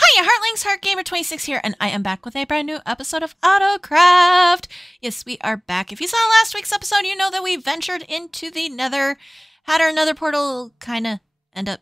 Hiya, Heartlings, HeartGamer26 here, and I am back with a brand new episode of AutoCraft. Yes, we are back. If you saw last week's episode, you know that we ventured into the nether, had our nether portal kind of end up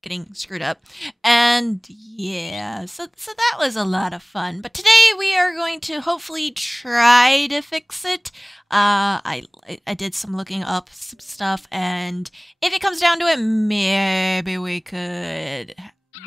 getting screwed up. And yeah, so, so that was a lot of fun. But today we are going to hopefully try to fix it. Uh, I, I did some looking up some stuff, and if it comes down to it, maybe we could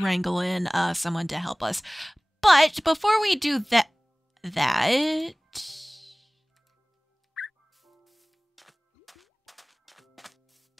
wrangle in uh, someone to help us. But before we do that, that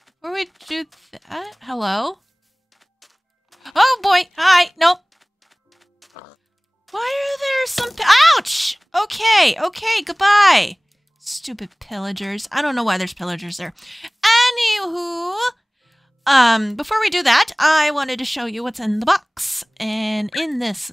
before we do that, hello. Oh boy! Hi. Nope. Why are there some? Ouch! Okay. Okay. Goodbye. Stupid pillagers. I don't know why there's pillagers there. Anywho, um, before we do that, I wanted to show you what's in the box. And in this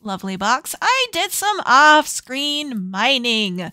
lovely box, I did some off-screen mining.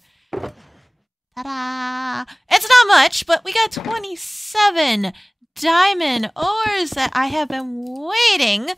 Ta-da! It's not much, but we got 27 diamond ores that I have been waiting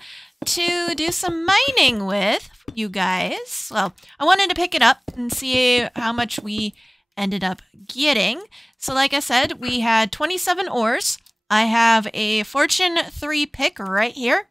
to do some mining with you guys. Well, I wanted to pick it up and see how much we ended up getting. So like I said, we had 27 ores. I have a Fortune 3 pick right here.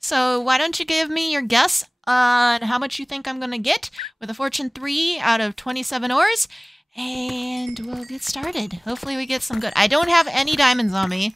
So why don't you give me your guess on how much you think I'm going to get with a Fortune 3 out of 27 ores. And we'll get started. Hopefully we get some good. I don't have any diamonds on me.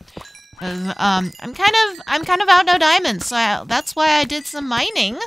Um, I'm kind of I'm kind of out no diamonds, so I, that's why I did some mining.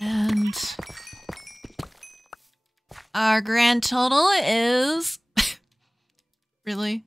And our grand total is really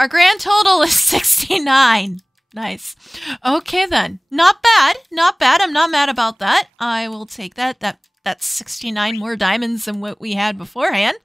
our grand total is 69. Nice. Okay then. Not bad. Not bad. I'm not mad about that. I will take that. That that's 69 more diamonds than what we had beforehand.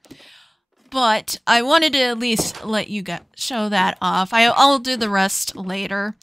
But I wanted to at least let you get, show that off. I, I'll do the rest later.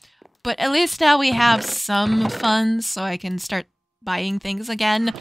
But at least now we have some funds so I can start buying things again.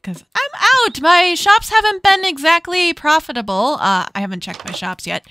Because I'm out. My shops haven't been exactly profitable. Uh, I haven't checked my shops yet.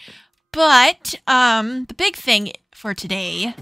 But um, the big thing for today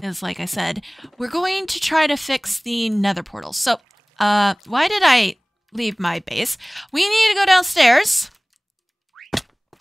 is, like I said, we're going to try to fix the nether portal. So, uh, why did I leave my base? We need to go downstairs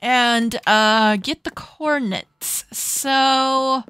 and uh, get the coordinates. So,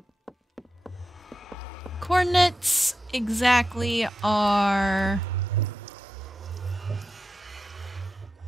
coordinates exactly are...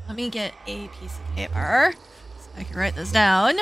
Let me get a piece of paper so I can write this down.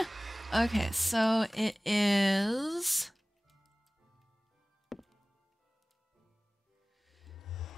Okay, so it is...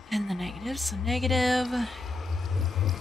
And the negative, so negative,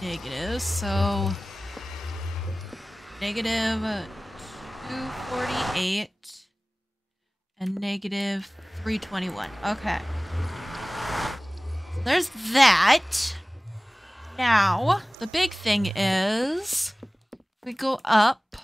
negative, so negative 248 and negative 321. Okay. There's that. Now, the big thing is we go up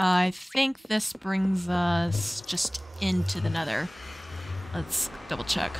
I think this brings us just into the nether. Let's double check.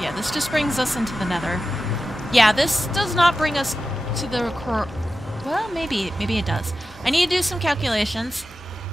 Yeah, this just brings us into the nether. Yeah, this does not bring us to the cor- Well, maybe, maybe it does. I need to do some calculations,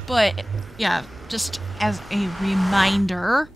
but yeah, just as a reminder,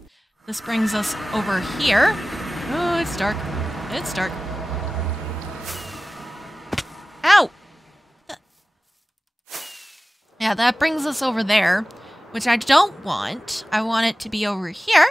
this brings us over here. Oh, it's dark. It's dark. Ow! Yeah, that brings us over there, which I don't want. I want it to be over here.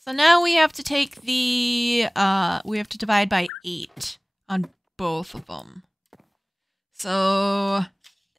So now we have to take the, uh, we have to divide by 8 on both of them. So,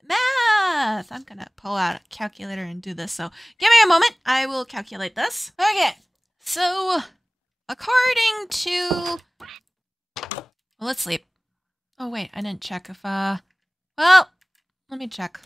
math! I'm gonna pull out a calculator and do this. So, give me a moment. I will calculate this. Okay, so, according to... Well, let's sleep. Oh, wait, I didn't check if, uh... Well, let me check.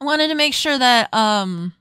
I wanted to make sure that um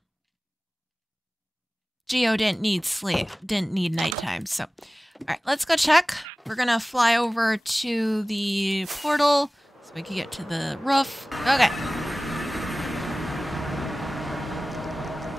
Geo didn't need sleep, didn't need nighttime. So, all right, let's go check. We're gonna fly over to the portal so we can get to the roof. Okay.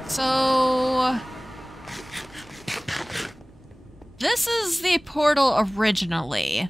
So this is the portal originally.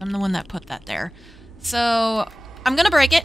I'm the one that put that there. So I'm gonna break it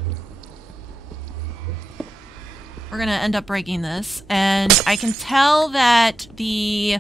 we're gonna end up breaking this. And I can tell that the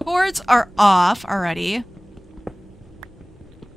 cords are off already.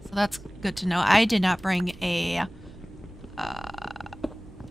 So that's good to know. I did not bring a... Uh,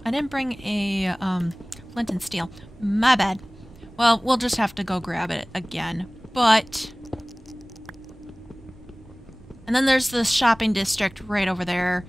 I didn't bring a um, flint and steel. My bad. Well, we'll just have to go grab it again. But... And then there's the shopping district right over there.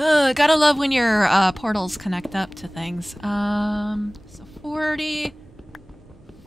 Ugh, gotta love when your uh, portals connect up to things. Um, so 40,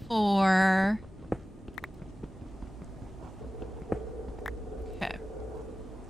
4. Okay.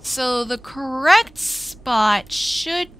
So the correct spot should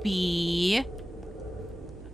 be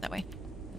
that way.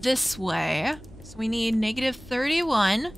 This way. So we need negative 31.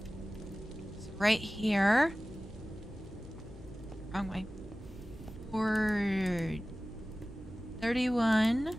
So right here. Wrong way. Or 31.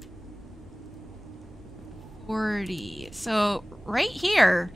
40. So, right here.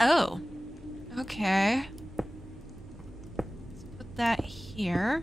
Oh. Okay. Let's put that here.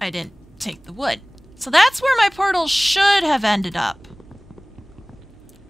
I didn't take the wood. So that's where my portal should have ended up.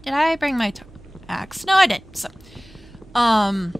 Did I bring my axe? No, I didn't. So, um,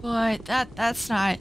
but that that's not.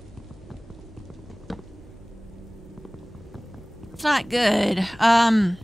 It's not good. Um,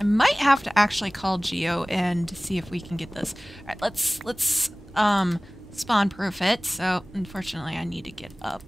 I might have to actually call Geo and see if we can get this. All right, let's let's um spawn proof it. So unfortunately, I need to get up.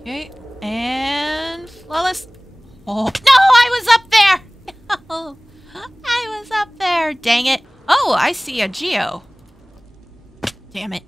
Okay, and flawless. Oh no! I was up there. No, I was up there. Dang it. Oh, I see a Geo. Damn it.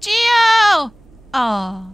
Geo! Oh.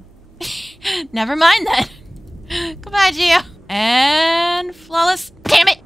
Never mind then. Goodbye, Geo. And flawless. Damn it!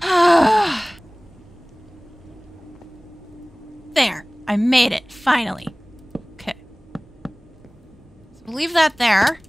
there. I made it, finally. Okay. So leave that there.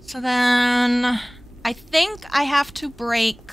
So then... I think I have to break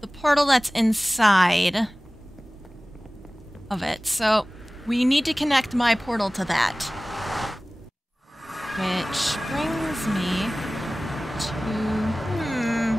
the portal that's inside of it. So we need to connect my portal to that. Which brings me to... Hmm...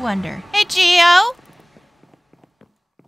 Wonder. Hey, Geo!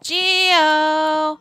Geo!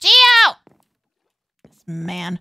Geo! This man.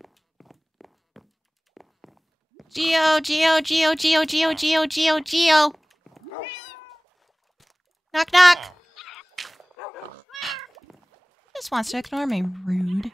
Geo, Geo, Geo, Geo, Geo, Geo, Geo, Geo. Knock, knock. Just wants to ignore me. Rude.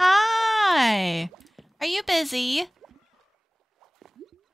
Hi. Are you busy?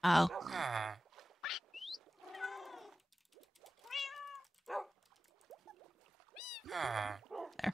Oh. There.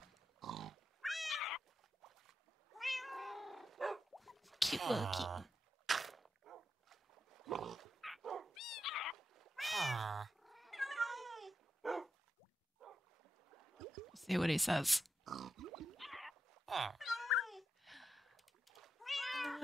Cute little kitten. See what he says.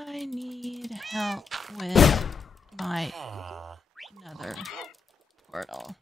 I need help with my nether portal.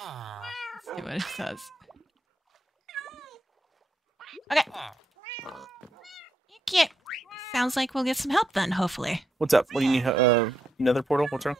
Let's see what it says. Okay. Cute. Sounds like we'll get some help then, hopefully. What's up? What do you need? Uh, nether portal? What's wrong?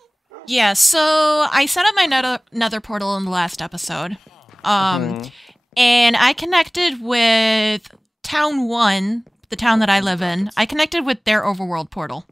Yeah, so I set up my nether, nether portal in the last episode. Um, Mhm. and I connected with Town 1, the town that I live in. I connected with their overworld portal.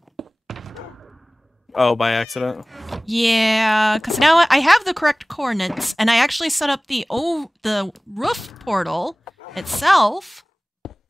Oh, by accident. Yeah, because now I have the correct coordinates, and I actually set up the oh the roof portal itself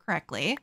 correctly,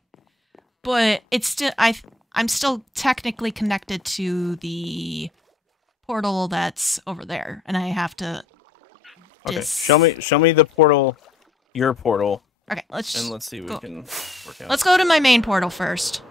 but it's still I I'm still technically connected to the portal that's over there, and I have to. Okay, show me, show me the portal, your portal, Okay, let's and let's see what we can work out. Let's go to my main portal first.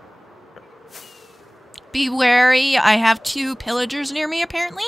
Be wary, I have two pillagers near me apparently.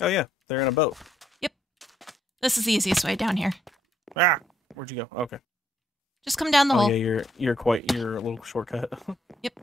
Oh yeah, they're in a boat. Yep. This is the easiest way down here. Ah, where'd you go? Okay. Just come down the oh hole. yeah, you're you're quite you're a little shortcut. Yep.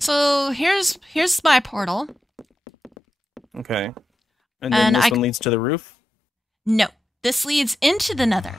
So here's here's my portal. okay. And then And this I- one leads to the roof. No, this leads into the Nether.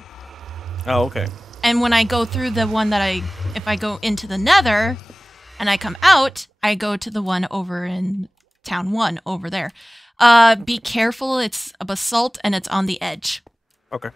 Oh, okay. And when I go through the one that I, if I go into the Nether, and I come out, I go to the one over in Town One over there. Uh, be careful. It's a basalt and it's on the edge. Okay.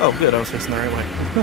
Oh, good. I was facing the right way.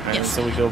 Alright, Yes. So we go.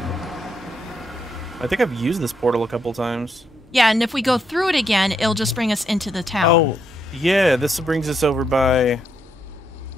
I think I've used this portal a couple times. Yeah, and if we go through it again, it'll just bring us into the town. Oh, yeah. This brings us over by.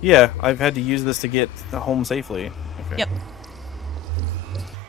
Yeah, I've had to use this to get home safely. Okay. Yep.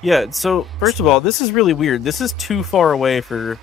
Yeah. So first of all, this is really weird. This is too far away for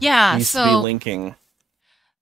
yeah. these to be linking.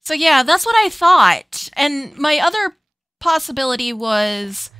So yeah, that's what I thought. And my other possibility was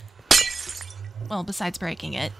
well, besides breaking it,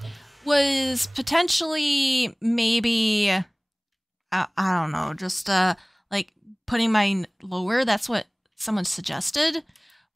was potentially maybe I, I don't know, just uh like putting mine lower. That's what someone suggested.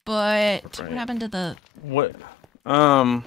But what happened to the What? Um,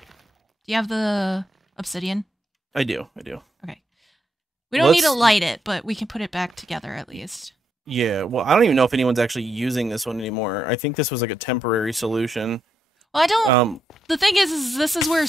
Do you have the obsidian? I do. I do. Okay. We don't need to light it, but we can put it back together at least. Yeah. Well, I don't even know if anyone's actually using this one anymore. I think this was like a temporary solution. Well, I don't Um, the thing is, is this is where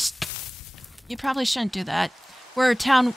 you probably shouldn't do that. Where town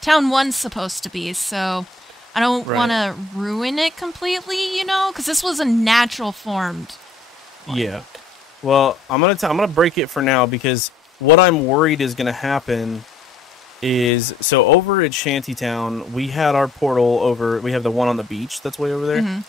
town one's supposed to be, so I don't Right. want to ruin it completely, you know, because this was a natural formed. Yeah. Well, I'm gonna t- I'm gonna break it for now because what I'm worried is gonna happen is so over at Shantytown we had our portal over. We have the one on the beach that's way over there, Mhm.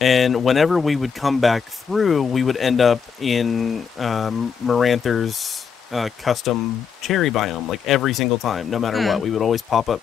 And whenever we would come back through, we would end up in um, Maranther's uh, custom cherry biome, like every single time, no matter Mm. what. We would always pop up.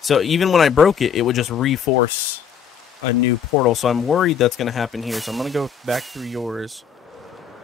So even when I broke it, it would just reforce a new portal. So I'm worried that's going to happen here. So I'm going to go back through yours.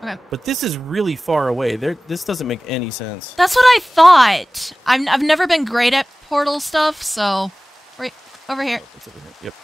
Okay. But this is really far away. There, this doesn't make any sense. That's what I thought. I'm, I've never been great at portal stuff, so right over here. Oh, over here. Yep.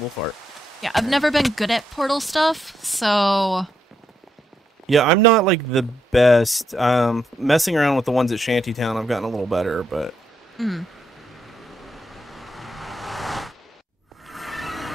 We'll fart. Yeah, I've never been good at portal stuff, so Yeah, I'm not like the best. Um, messing around with the ones at Shantytown, I've gotten a little better, but mm,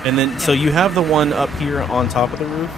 and then so you have the one up here on top of the roof.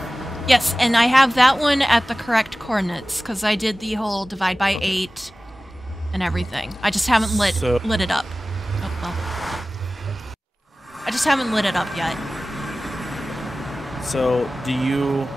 yes, and I have that one at the correct coordinates because I did the whole divide by eight and everything. I just haven't lit So- lit it up. Oh well. I just haven't lit it up yet. So do you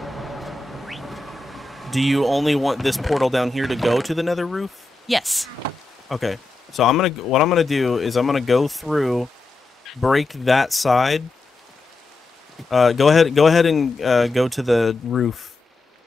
do you only want this portal down here to go to the Nether roof? Yes. Okay. So I'm gonna what I'm gonna do is I'm gonna go through, break that side. Uh, go ahead. Go ahead and uh, go to the roof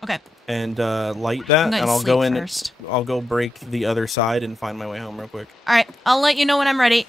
Okay. and uh, light that, and I'll go in. first. I'll go break the other side and find my way home real quick. All right. I'll let you know when I'm ready.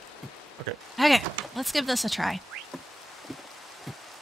Okay. Okay. Let's give this a try.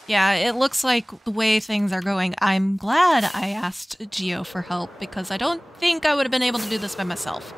Yeah, it looks like the way things are going. I'm glad I asked Geo for help because I don't think I would have been able to do this by myself.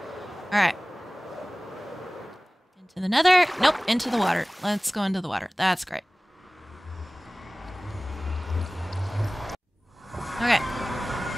All right. Into the nether. Nope, into the water. Let's go into the water. That's great. Okay.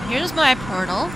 Here's my portal.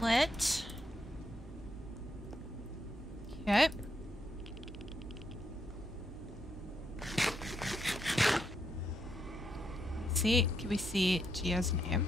Lit. Okay. See, can we see Geo's name?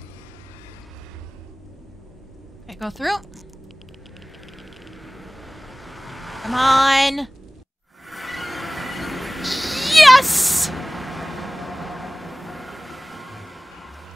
Okay, go through. Come on. Yes!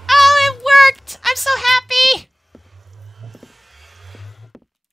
Oh, it worked! I'm so happy!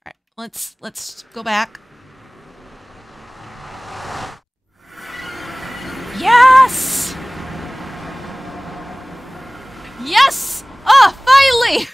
Alright, let's let's go back. Yes! Yes! Oh, finally!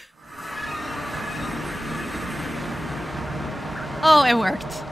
Oh, it worked.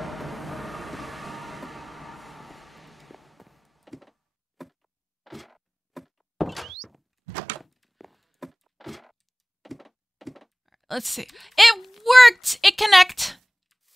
Let's see. It worked! It connect!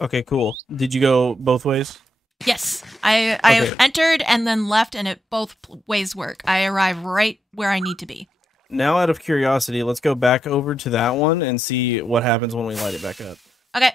Okay, cool. Did you go both ways? Yes, I I Okay. entered and then left, and it both ways work. I arrive right where I need to be. Now, out of curiosity, let's go back over to that one and see what happens when we light it back up. Okay.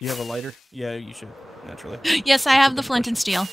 You have a lighter? Yeah, you should, naturally. Yes, I have the flint and steel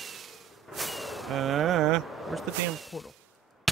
Uh, where's the damn portal?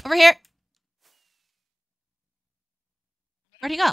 over here. Where'd he go?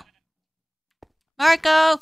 Marco.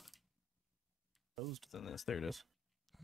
Closed than this. There it is.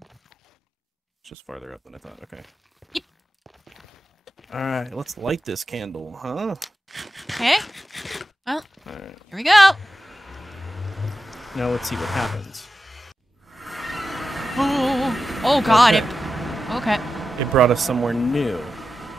It's just farther up than I thought. Okay. Yep. All right, let's light this candle, huh? Okay. Well, All right. Here we go. Now let's see what happens. Oh, oh God! Okay. It. Okay. It brought us somewhere new.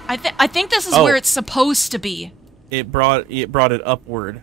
I think I think this is Oh. where it's supposed to be. It brought it brought it upward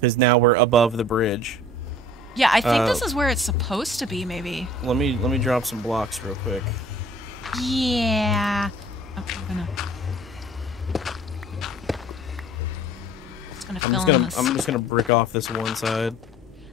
because now we're above the bridge. Yeah, I think Uh, this is where it's supposed to be. Maybe. Let me let me drop some blocks real quick. Yeah. I'm gonna. Gonna I'm just gonna this. I'm just gonna brick off this one side.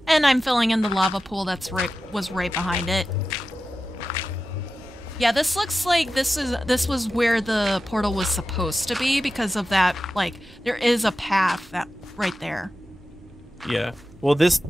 And I'm filling in the lava pool that's right was right behind it. Yeah, this looks like this is this was where the portal was supposed to be because of that like there is a path that right there. Yeah. Well, this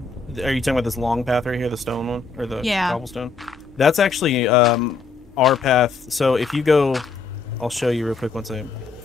are you talking about this long path right here, the stone one or the Yeah. cobblestone? That's actually um our path. So if you go, I'll show you real quick once I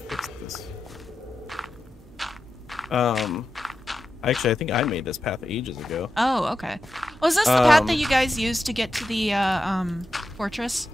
fix this. Um, actually, I think I made this path ages ago. Oh, okay. Was this the path that Um, you guys used to get to the uh, um fortress?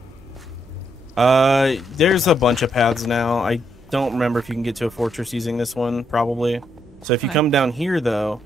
Uh, there's a bunch of paths now. I don't remember if you can get to a fortress using this one, probably. So if you Okay. come down here, though,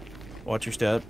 watch your step.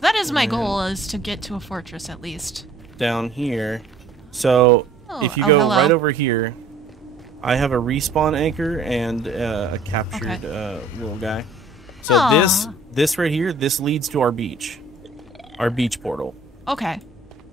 That is my and goal is to get to a fortress at least. Down here. So Oh, if you oh, go hello. right over here, I have a respawn anchor and uh, a captured uh, little guy. So this this right here, this leads to our beach, our beach portal. Okay.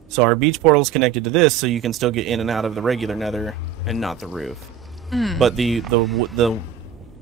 So our beach portal is connected to this, so you can still get in and out of the regular Nether and not the roof. Mm. But the the the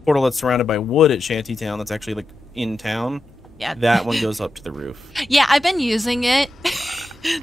portal that's surrounded by wood at Shantytown, that's actually like in town. Yeah. That one goes up to the roof. Yeah, I've been using it.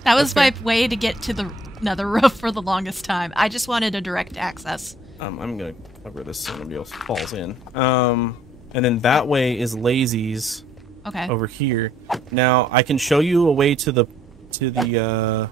that was Okay. my way to get to the nether roof for the longest time. I just wanted a direct access. Um, I'm gonna cover this so nobody else falls in. Um, and then that way is Lazy's Okay. over here. Now I can show you a way to the to the uh,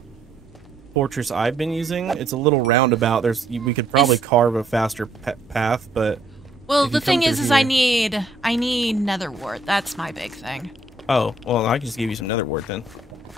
fortress I've been using. It's a little roundabout. There's we could probably Is- carve a faster path, but well, the thing is, is I need I need nether wart. That's my big thing. oh well, I can just give you some nether wart then.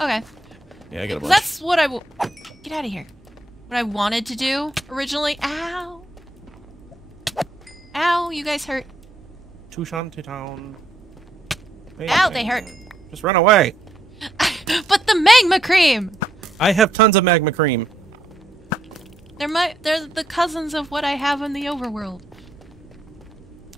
Okay. Yeah, I got a bunch. That's what I w- get out of here. What I wanted to do originally. Ow. Ow! You guys hurt. to Shantytown. Ow! They hurt. Just run away. But the magma cream. I have tons of magma cream. They're my they're the cousins of what I have in the overworld.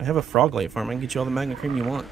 I have a froglight farm. I can get you all the magma cream you want.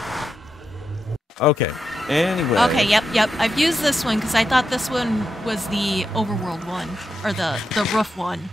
okay. Anyway. Okay, yep, yep. I've used this one because I thought this one was the overworld one or the the roof one.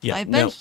Yeah. I've been no.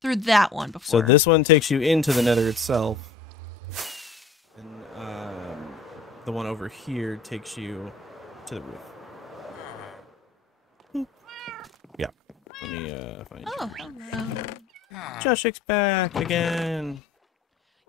through that one before. So this one takes you into the nether itself. The one over here takes you to the roof. Boop. Yeah. Let me uh, find you. Oh, hello. Joshik's back again.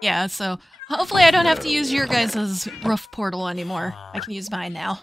Yeah, so hopefully I don't have to use your guys' roof portal anymore. I can use mine now.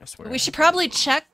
I swear. We should probably check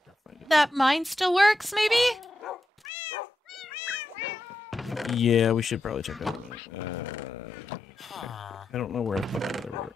that mine still works, maybe? Yeah, we should probably check that. one. Uh, I don't know where I put that other word.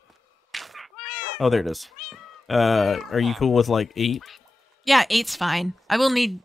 Oh, there it is. Uh, are you cool with like eight? Yeah, eight's fine. I will need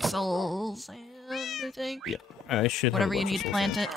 soul sand I think. Yeah, I should. have Whatever you need to plant it.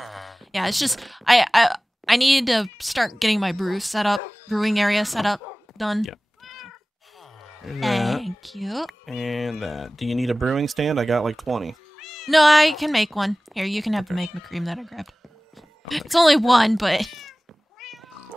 Yeah, it's just I I I need to start getting my brew set up, brewing area set up done. Yeah. Thank you. and that. Do you need a brewing stand? I got like twenty. No, I can make one. Here, you can have the magma cream that I grabbed. It's only one, but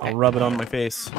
I'll rub it on my face.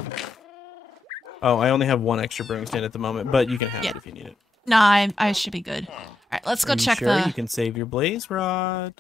Oh, I only have one extra brewing stand at the moment, but you can have Yeah. it if you need it. nah, I, I should be good. All right, let's go Are you check sure the. You can save your blaze rod.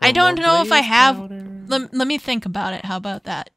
I don't know if I have- powder. Let, let me think about it. How about that?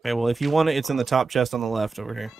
Okay, well, if you want it, it's in the top chest on the left over here.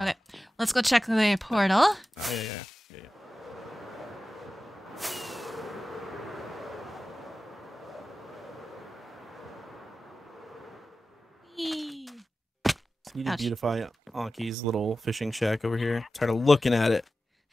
Okay, let's go check the portal. Oh, yeah, yeah, yeah, yeah. Whee. So you need to Ouch. beautify Anki's little fishing shack over here. Tired of looking at it.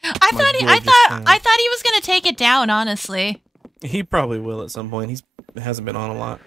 I My thought he, I thought. I thought he was gonna take it down. Honestly, He probably will at some point. He's hasn't been on a lot.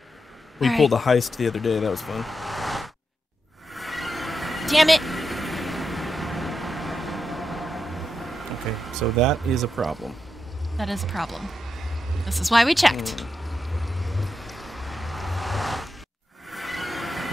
We All pulled a heist the other day. That was fun. damn it! Okay, so that is a problem. That is a problem. This is why we checked. Hmm.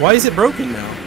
Why is it broken now?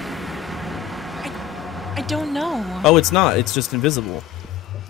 I don't know. Oh, it's not. It's just invisible.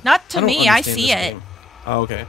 Not to don't me. I see it. game. Oh, okay.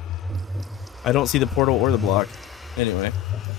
I don't see the portal or the block. Anyway.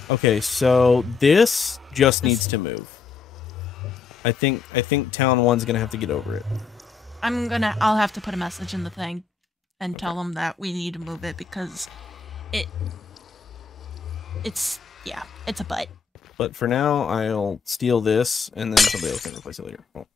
Okay, so this just needs to move. I think I think town one's gonna have to get over it. I'm gonna. I'll have to put a message in the thing, and tell them that we need to move it because it. It's yeah. It's a butt. But for now, I'll steal this, and then somebody else can replace it later. Oh.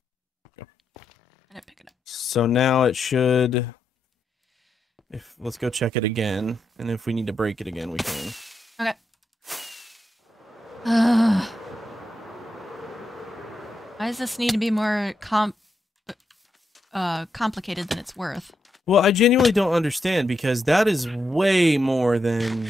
I didn't pick it up. So now it should. If let's go check it again, and if we need to break it again, we can. Okay. Ugh. Why does this need to be more com uh complicated than it's worth? Well, I genuinely don't understand because that is way more than.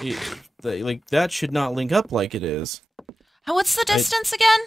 It, like that should not link up like it is. Oh, what's the I- distance again?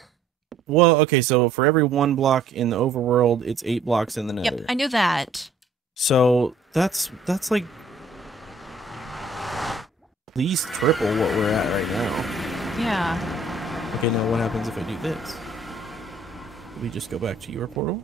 Well, okay, so for every one block in the overworld, it's eight blocks in the nether. Yep, I knew that. So that's that's like at least triple what we're at right now. Yeah. Okay, now what happens if I do this? We just go back to your portal.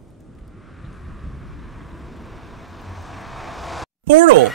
Portal.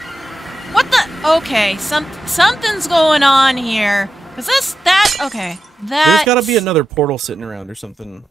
What the? Okay, some something's going on here. Cause this that okay that There's got to be another portal sitting around or something.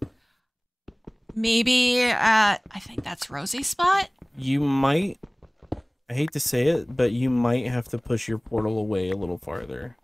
maybe uh I think that's Rosie's spot. You might. I hate to say it, but you might have to push your portal away a little farther.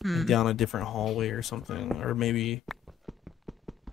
Hmm. down a different hallway or something or maybe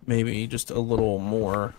maybe just a little more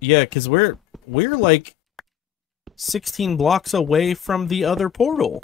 yeah because we're we're like 16 blocks away from the other portal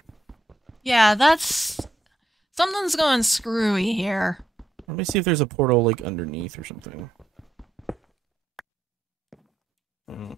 Yeah, that's something's going screwy here. let me see if there's a portal like underneath or something Hmm.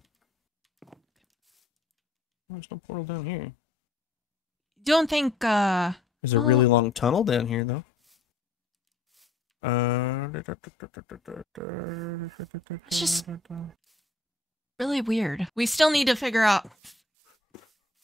there's no portal down here Don't think uh there's a Oh. really long tunnel down here though uh, It's just- really weird. We still need to figure out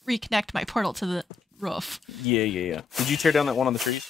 reconnect my portal to the roof. Yeah, yeah, yeah. Did you tear down that one on the trees?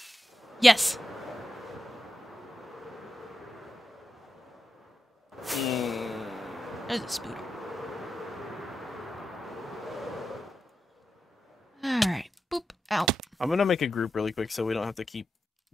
Yes. Hmm. There's a spooter. Alright. Boop. Out. I'm gonna make a group really quick so we don't have to keep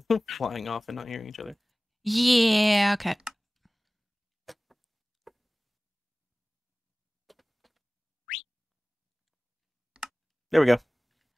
flying off and not hearing each other. Yeah, okay. There we go.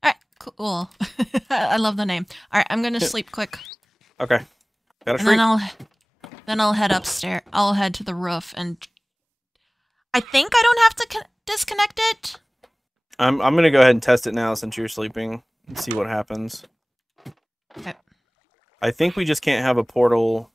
Alright, cool. I love the name. Alright, I'm gonna sleep quick. Okay. Got a And freak. then I'll then I'll head upstairs. I'll head to the roof and I think I don't have to disconnect it. I'm I'm gonna go ahead and test it now since you're sleeping and see what happens. Okay. I think we just can't have a portal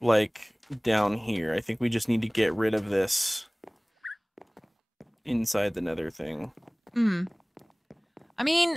like down here. I think we just need to get rid of this inside the nether thing. Hmm. I mean,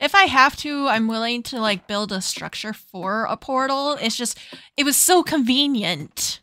if I have to, I'm willing to like build a structure for a portal. It's just it was so convenient.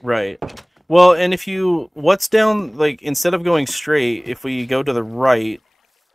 Right. Well, and if you what's down like instead of going straight, if we go to the right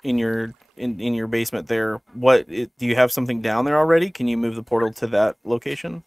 in your in, in your basement there, what it, do you have something down there already? Can you move the portal to that location?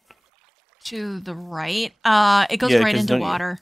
To the right, uh, it goes Yeah, right into don't you- water.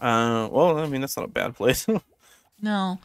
Uh, well, I mean that's not a bad place. No,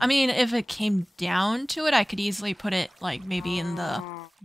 I mean if it came down to it, I could easily put it like maybe in the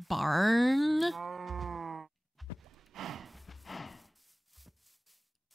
barn.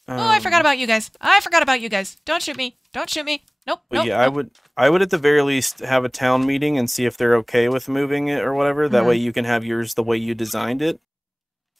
oh, I forgot Um, about you guys. I forgot about you guys. Don't shoot me. Don't shoot me. Nope. Nope yeah, I would I would at the very least have a town meeting and see if they're okay with moving it or whatever. That Mm-hmm. way you can have yours the way you designed it.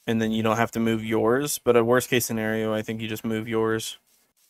And then you don't have to move yours. But a worst case scenario, I think you just move yours.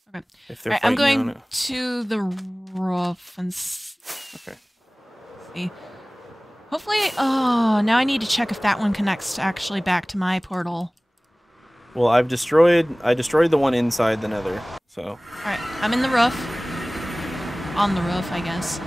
Okay. If they're Alright, I'm fighting on going it. to the roof and s- Okay. see. Hopefully, oh, now I need to check if that one connects actually back to my portal. Well, I've destroyed I destroyed the one inside the nether. So All right, I'm in the roof. On the roof, I guess.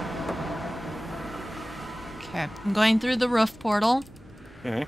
Okay, I'm going through the roof portal. okay.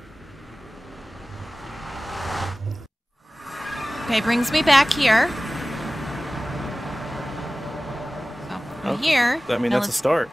Okay, brings me back here. So, I'm Okay. here. I mean Now that's a start.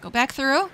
Go back through.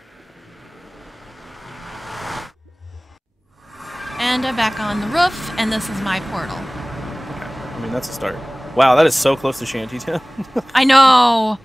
And I'm back on the roof, and this is my portal. I mean that's a start. Wow, that is so close to Shantytown. I know.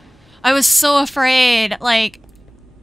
I was so afraid. Like,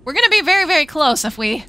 we're gonna be very, very close if we.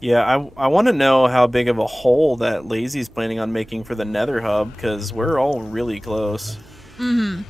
yeah, I I want to know how big of a hole that Lazy's planning on making for the Nether hub because we're all really close. Mm-hmm.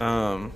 Um,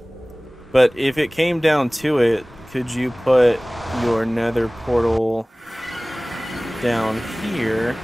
but if it came down to it, could you put your Nether portal down here?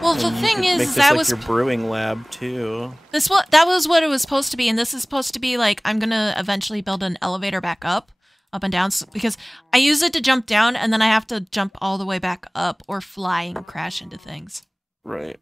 Well, the thing is, make this that like was your brewing lab too. this what that was what it was supposed to be, and this is supposed to be like I'm gonna eventually build an elevator back up, up and down, because I use it to jump down, and then I have to jump all the way back up or fly and crash into things. Right.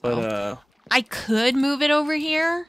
But uh, I could move it over here,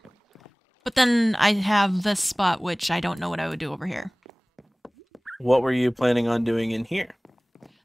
but then I have this spot, which I don't know what I would do over here. what were you planning on doing in here?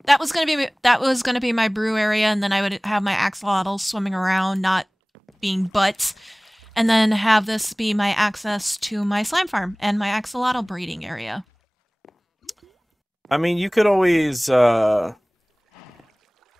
That was gonna be that was gonna be my brew area, and then I would have my axolotls swimming around, not being butts, and then have this be my access to my slime farm and my axolotl breeding area. I mean, you could always uh,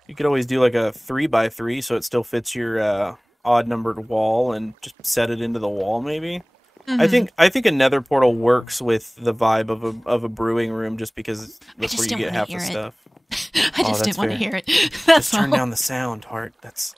you could always do like a three by three, so it still fits your uh, odd numbered wall, and just set it into the wall. Maybe. I Mhm. think I think a Nether portal works with the vibe of a of a brewing room, just because that's just where you get half the it. stuff. I Oh, just that's didn't want to hear it. That's Just turn all. down the sound, Heart. That's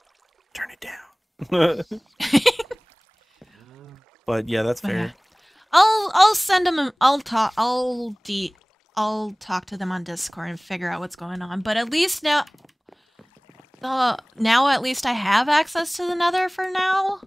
turn it down. but yeah, that's But fair. I'll I'll send them. I'll talk. I'll de. I'll talk to them on Discord and figure out what's going on. But at least now, uh, now at least I have access to the Nether for now.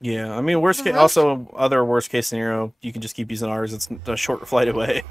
Yeah, I mean, worst case, also other worst case scenario, you can just keep using ours. It's a short flight away.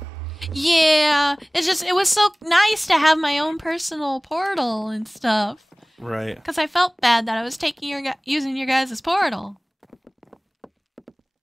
Yeah, it's just it was so nice to have my own personal portal and stuff Right. because I felt bad that I was taking your using your guys' portal.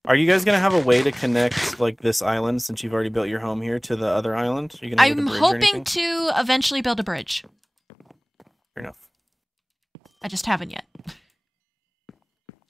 Are you guys gonna have a way to connect like this island since you've already built your home here to the other island? Are you gonna I'm a bridge or hoping to eventually build a bridge. Fair enough. I just haven't yet.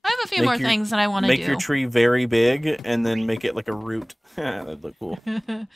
I have a few Make more your- things that I want to Make do. your tree very big and then make it like a root. Ah, that'd look cool.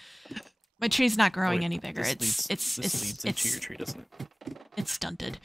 My tree's not growing Wait, any bigger. It's leads, it's it's leads into your tree, doesn't it? it's stunted.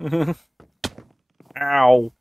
Ow!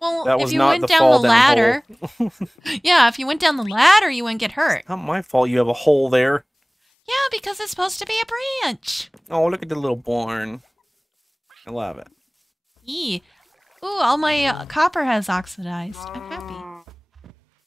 Well, That if you went the down the down ladder, yeah, if you went down the ladder, you wouldn't get hurt. Not my fault. You have a hole there. Yeah, because it's supposed to be a branch. Oh, look at the little barn. I love it. Eee. Ooh, all my uh, copper has oxidized. I'm happy.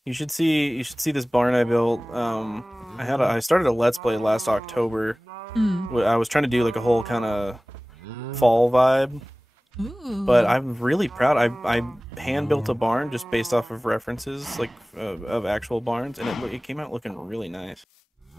You should see. You should see this barn I built. Um, I had. A, I started a let's play last October. Mm. I was trying to do like a whole kind of fall vibe, Ooh. but I'm really proud. I I hand built a barn just based off of references like of, of actual barns, and it it came out looking really nice.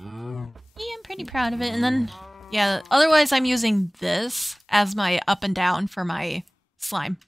Yeah, I'm pretty proud of it. And then, yeah, otherwise I'm using this as my up and down for my slime.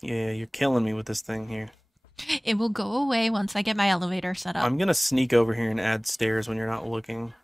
Yeah, you're killing me with this thing here. It will go away once I get my elevator set up. I'm gonna sneak over here and add stairs when you're not looking.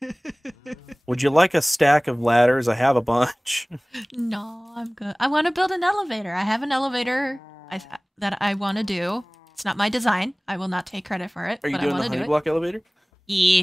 Would you like a stack of ladders? I have a bunch. No, I'm good. I want to build an elevator. I have an elevator I, that I want to do. It's not my design. I will not take credit for it, Are you but I doing the to do honey it. block elevator? Yeah.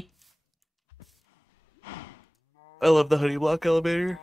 I love the honey block elevator.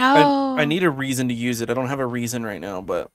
I I, know. I need a reason to use it. I don't have a reason right now, but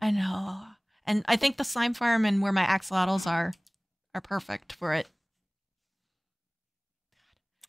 I know. And I think the slime farm and where my axolotls are are perfect for it.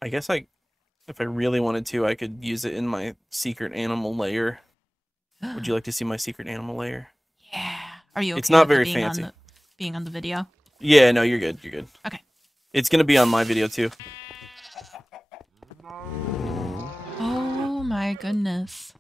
I guess I, if I really wanted to, I could use it in my secret animal layer. Would you like to see my secret animal layer? Yeah. Are you? Okay It's not with very being fancy. On the, being on the video. Yeah, no, you're good. You're good. Okay. It's gonna be on my video too. Oh my goodness.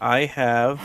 I have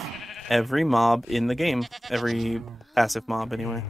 every mob in the game, every passive mob anyway.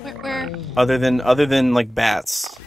Where? Where? Other than other than like bats.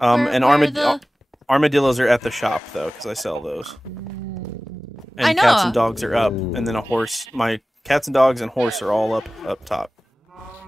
Um, where- and armad- the- armadillos are at the shop though, because I sell those. And I know. cats and dogs are up, and then a horse. My cats and dogs and horse are all up up top.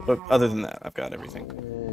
But other than that, I've got everything.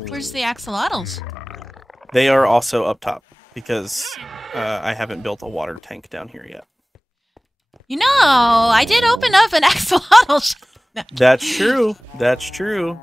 Where's the axolotls? They are also up top because uh, I haven't built a water tank down here yet. You know, I did open up an axolotl. That's true. That's true.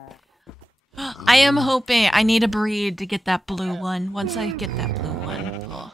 I am hoping I need a breed to get that blue one. Once I get that blue one. Oh.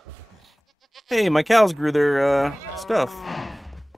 Hey, my cows grew their uh, stuff.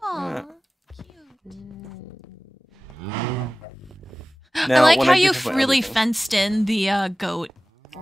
Aw, I Now, like how do you really fenced in the uh, goat.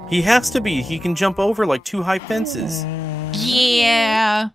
He has to be. He can jump over like two high fences. Yeah.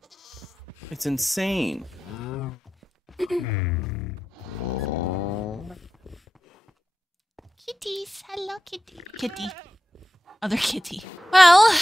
It's insane. Kitties. Hello, kitty. Kitty. Other kitty. Well,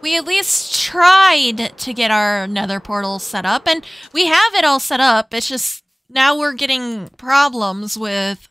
we at least tried to get our nether portal set up, and we have it all set up. It's just now we're getting problems with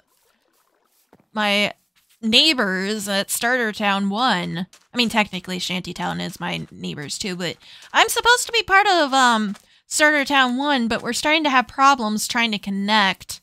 my neighbors at Starter Town 1. I mean, technically, Shantytown is my neighbors too, but I'm supposed to be part of um, Starter Town 1, but we're starting to have problems trying to connect,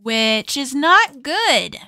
which is not good.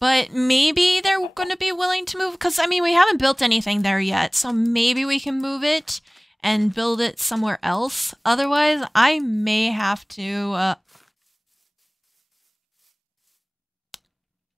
But maybe they're going to be willing to move because I mean we haven't built anything there yet, so maybe we can move it and build it somewhere else. Otherwise, I may have to. Uh...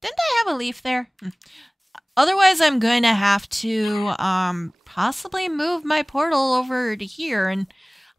Didn't I have a leaf there? Otherwise, I'm going to have to um possibly move my portal over to here, and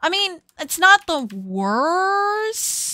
I mean it's not the worst.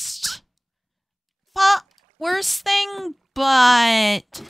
Worst thing, but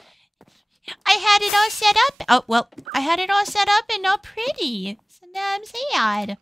I had it all set up. Oh, well, I had it all set up and all pretty. So now I'm sad.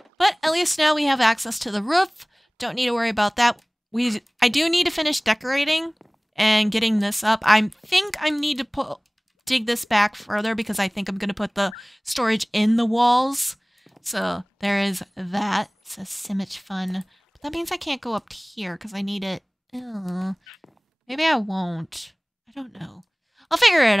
But at least now we have access to the roof. Don't need to worry about that. We I do need to finish decorating and getting this up. I think I need to put dig this back further because I think I'm going to put the storage in the walls. So there is that. It's so much fun. But that means I can't go up here because I need it. Maybe I won't. I don't know. I'll figure it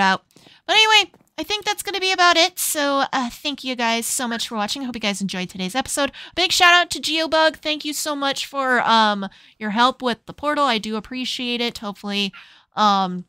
out. But anyway, I think that's going to be about it. So uh, thank you guys so much for watching. I hope you guys enjoyed today's episode. Big shout out to GeoBug. Thank you so much for um your help with the portal. I do appreciate it. Hopefully, um,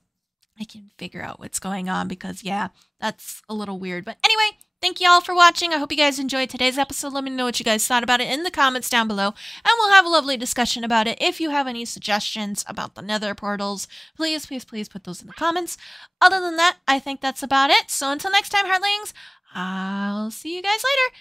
I can figure out what's going on because yeah, that's a little weird. But anyway, Thank you all for watching. I hope you guys enjoyed today's episode. Let me know what you guys thought about it in the comments down below, and we'll have a lovely discussion about it. If you have any suggestions about the nether portals, please, please, please put those in the comments. Other than that, I think that's about it. So until next time, Heartlings, I'll see you guys later.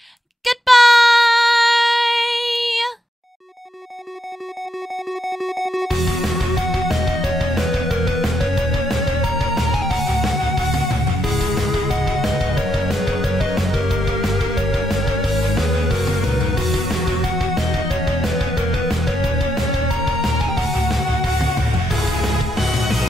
Goodbye!